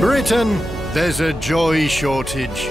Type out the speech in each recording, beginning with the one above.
Britain, there's a joy shortage.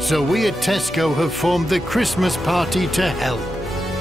So we at Tesco have formed the Christmas party to help.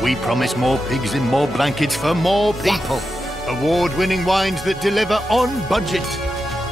We promise more pigs in more blankets for more people. Award-winning wines that deliver on budget.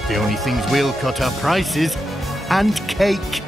The only things we'll cut are prices and cake.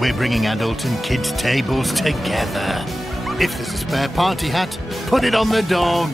We're bringing adult and kids tables together. If there's a spare party hat, put it on the dog.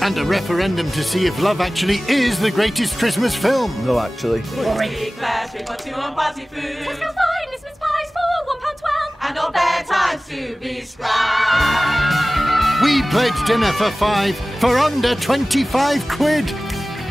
And a referendum to see if Love Actually is the greatest Christmas film. No, actually. Big glass, three for two on party food. Tesco fine, Christmas pies for one pound twelve. And all their times to be scribed. We pledge dinner for five for under 25 quid.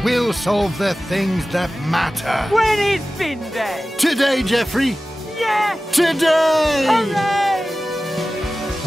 We'll solve the things that matter. When is bin day? Today, Jeffrey. Yes! Today! Hooray!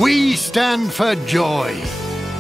We stand for joy.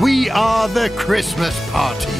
We are the Christmas party.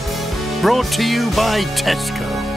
Brought to you by Tesco.